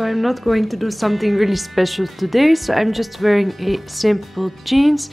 So I'm not going to do something really special today. So I'm just wearing a simple jeans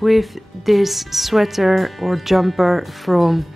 with this sweater or jumper from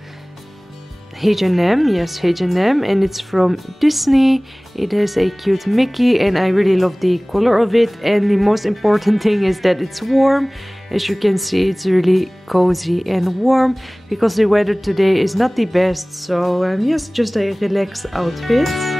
H&M, yes H&M and it's from Disney. It has a cute Mickey and I really love the color of it and the most important thing is that it's warm. As you can see it's really cozy and warm because the weather today is not the best so um, yes just a relaxed outfit.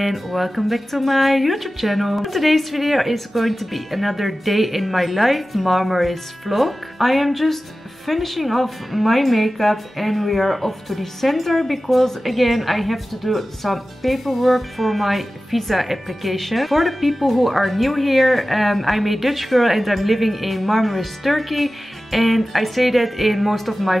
And welcome back to my YouTube channel. Today's video is going to be another day in my life Marmaris vlog. I am just finishing off my makeup and we are off to the center because again I have to do some paperwork for my visa application. For the people who are new here, um, I'm a Dutch girl and I'm living in Marmaris, Turkey and I say that in most of my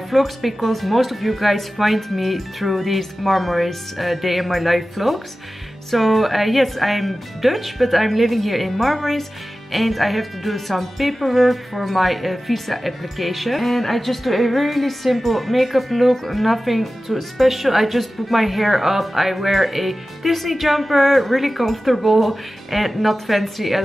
vlogs because most of you guys find me through these Marmaris uh, day in my life vlogs. So uh, yes, I'm Dutch, but I'm living here in Marmaris and I have to do some paperwork for my uh, visa application. And I just do a really simple makeup look nothing too special. I just put my hair up. I wear a Disney jumper really comfortable and not fancy at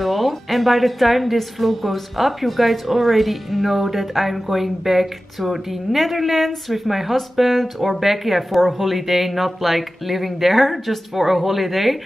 all. And by the time this vlog goes up you guys already know that I'm going back to the Netherlands with my husband or back yeah for a holiday not like living there just for a holiday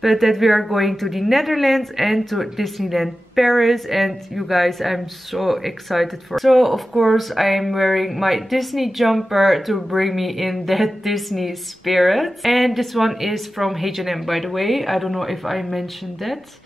but that we are going to the Netherlands and to Disneyland Paris and you guys I'm so excited for so of course I am wearing my Disney jumper to bring me in that Disney spirit. And this one is from H&M by the way. I don't know if I mentioned that.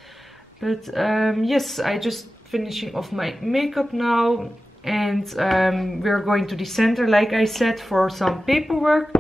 But um, yes I just finishing off my makeup now. And um, we're going to the center like I said for some paperwork.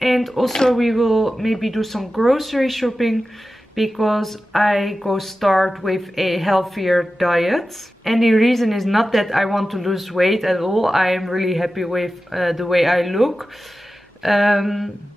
And also we will maybe do some grocery shopping because I go start with a healthier diet. And the reason is not that I want to lose weight at all. I am really happy with uh, the way I look. Um,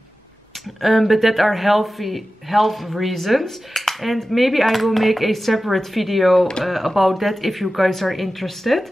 um, but that are healthy health reasons and maybe I will make a separate video uh, about that if you guys are interested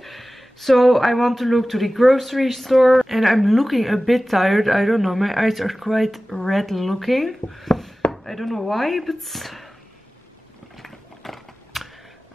so I want to look to the grocery store and I'm looking a bit tired I don't know my eyes are quite red looking I don't know why, but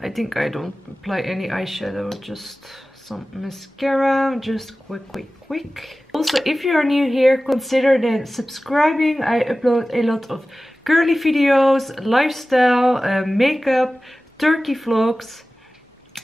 I think I don't apply any eyeshadow, just some mascara, just quick, quick, quick. Also, if you are new here, consider then subscribing. I upload a lot of girly videos, lifestyle, uh, makeup, turkey vlogs,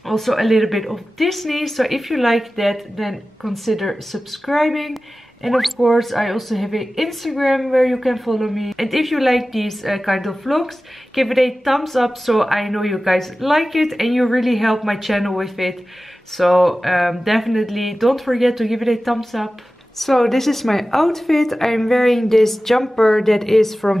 also a little bit of Disney. So if you like that, then consider subscribing. And of course, I also have an Instagram where you can follow me. And if you like these uh, kind of vlogs, give it a thumbs up so I know you guys like it and you really help my channel with it. So um, definitely don't forget to give it a thumbs up. So this is my outfit. I'm wearing this jumper that is from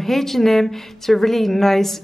H&M. It's a really nice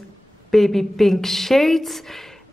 baby pink shade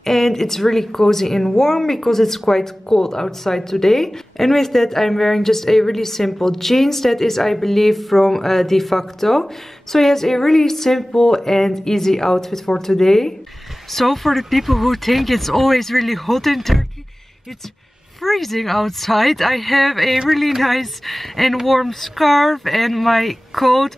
and it's really cozy and warm because it's quite cold outside today. And with that I'm wearing just a really simple jeans that is I believe from uh, DeFacto. So yes, a really simple and easy outfit for today. So for the people who think it's always really hot in Turkey, it's freezing outside. I have a really nice and warm scarf and my coat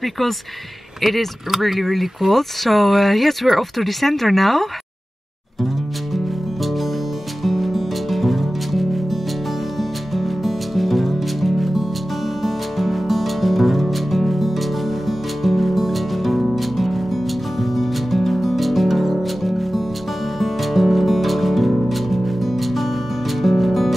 because it is really really cold. So uh, yes, we're off to the center now.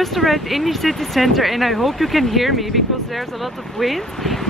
Just arrived in the city center and I hope you can hear me because there's a lot of wind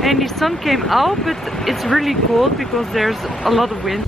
and the sun came out but it's really cold because there's a lot of wind.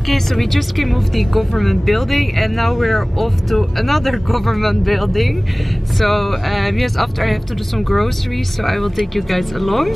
Okay, so we just came off the government building and now we're off to another government building. So um, yes, after I have to do some groceries, so I will take you guys along.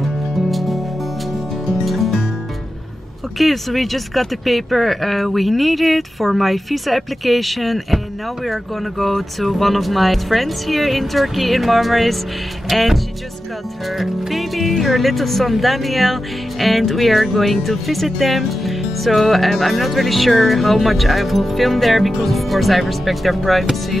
So we just got the paper uh, we needed for my visa application and now we are gonna go to one of my friends here in Turkey in Marmaris and she just got her baby, her little son Daniel and we are going to visit them. So um, I'm not really sure how much I will film there because of course I respect their privacy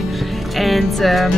and um,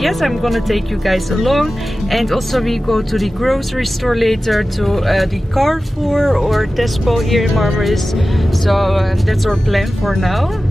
yes I'm gonna take you guys along. And also we go to the grocery store later to uh, the Carrefour or Tesco here in Marmaris. So uh, that's our plan for now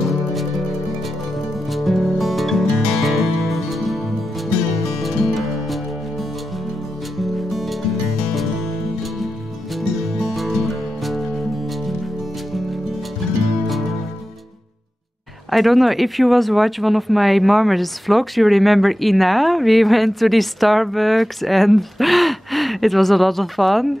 I don't know if you was watch one of my Marmaris vlogs, you remember Ina? We went to the Starbucks and it was a lot of fun.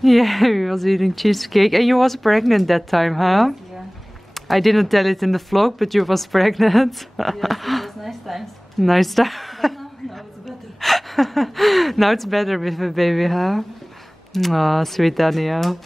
Yeah, we was eating cheesecake and you was pregnant that time, huh? Yeah. I didn't tell it in the vlog, but you was pregnant. Yes, it was nice times. nice time. Now, now it's better. now it's better with a baby, huh? Aw, sweet Danielle.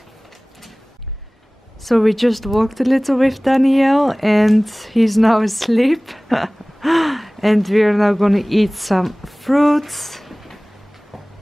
So we just walked a little with Danielle and he's now asleep. and we are now gonna eat some fruits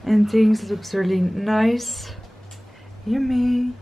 and things. Looks really nice. Yummy.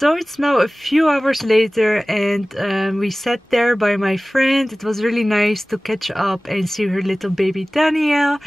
So it's now a few hours later and um, we sat there by my friend. It was really nice to catch up and see her little baby Danielle.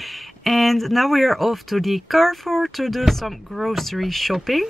And now we are off to the Carrefour to do some grocery shopping.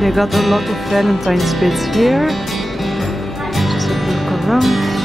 They got a lot of Valentine's bits here. Just a look around.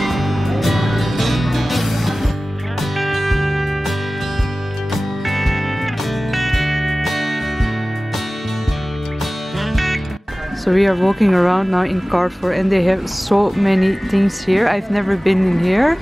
So we are walking around now in Carrefour and they have so many things here. I've never been in here.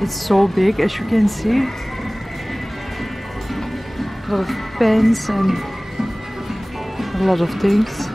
It's so big as you can see. A lot of pens and a lot of things.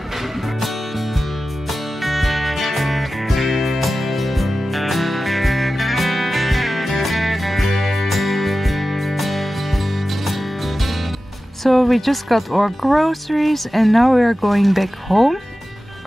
We just got our groceries and now we are going back home.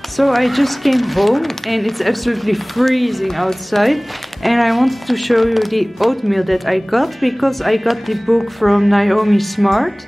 So I just came home and it's absolutely freezing outside. And I wanted to show you the oatmeal that I got because I got the book from Niomi Smart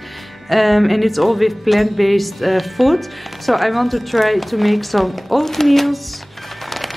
um, and it's all with plant-based uh, food. So I want to try to make some oatmeals.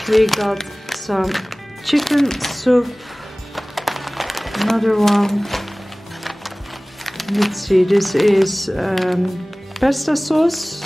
We got some chicken soup another one let's see this is um, pasta sauce.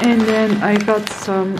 And then I got some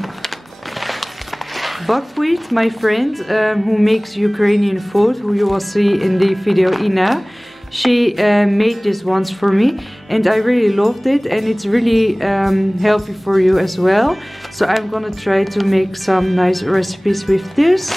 buckwheat my friend um, who makes Ukrainian food who you will see in the video Ina. She uh, made this once for me and I really loved it and it's really um, healthy for you as well. So I'm gonna try to make some nice recipes with this.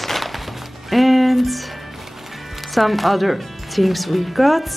And some other things we got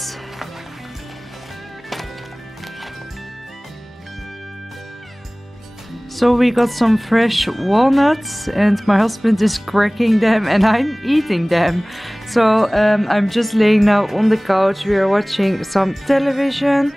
So we got some fresh walnuts and my husband is cracking them and I'm eating them. So um, I'm just laying now on the couch. We are watching some television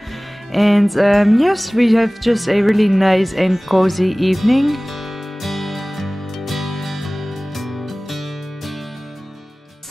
and um, yes, we have just a really nice and cozy evening.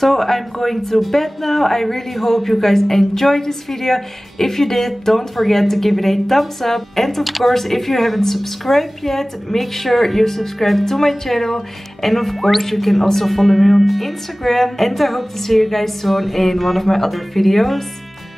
So I'm going to bed now. I really hope you guys enjoyed this video. If you did, don't forget to give it a thumbs up. And of course, if you haven't subscribed yet, make sure you subscribe to my channel. And of course, you can also follow me on Instagram. And I hope to see you guys soon in one of my other videos.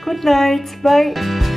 Good night. Bye.